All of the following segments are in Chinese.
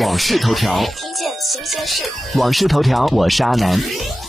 往事头条，听见新鲜事。往事头条，我是阿南。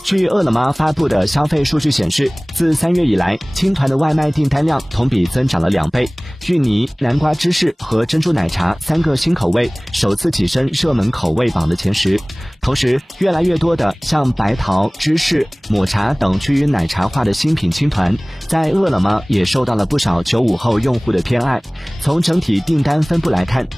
据饿了么发布的消费数据显示，自三月以来，青团的外卖订单量同比增长了两倍。芋泥、南瓜芝士和珍珠奶茶三个新口味首次跻身热门口味榜的前十。同时，越来越多的像白桃、芝士、抹茶等趋于奶茶化的新品青团，在饿了么也受到了不少九五后用户的偏爱。从整体订单分布来看，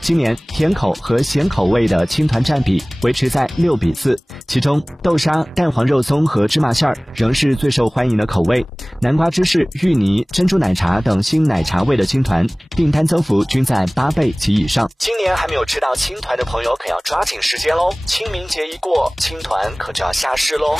今年甜口和咸口味的青团占比维持在六比四，其中豆沙、蛋黄肉松和芝麻馅儿仍是最受欢迎的口味。南瓜芝士、芋泥、珍珠奶茶等新奶茶味的青团订单增幅均在八倍及以上。今年还没有吃到青团的朋友，可要抓紧时间喽！清明节一过，青团可就要下市喽。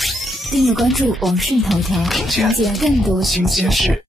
订阅关注网讯头条，了解更多新鲜事。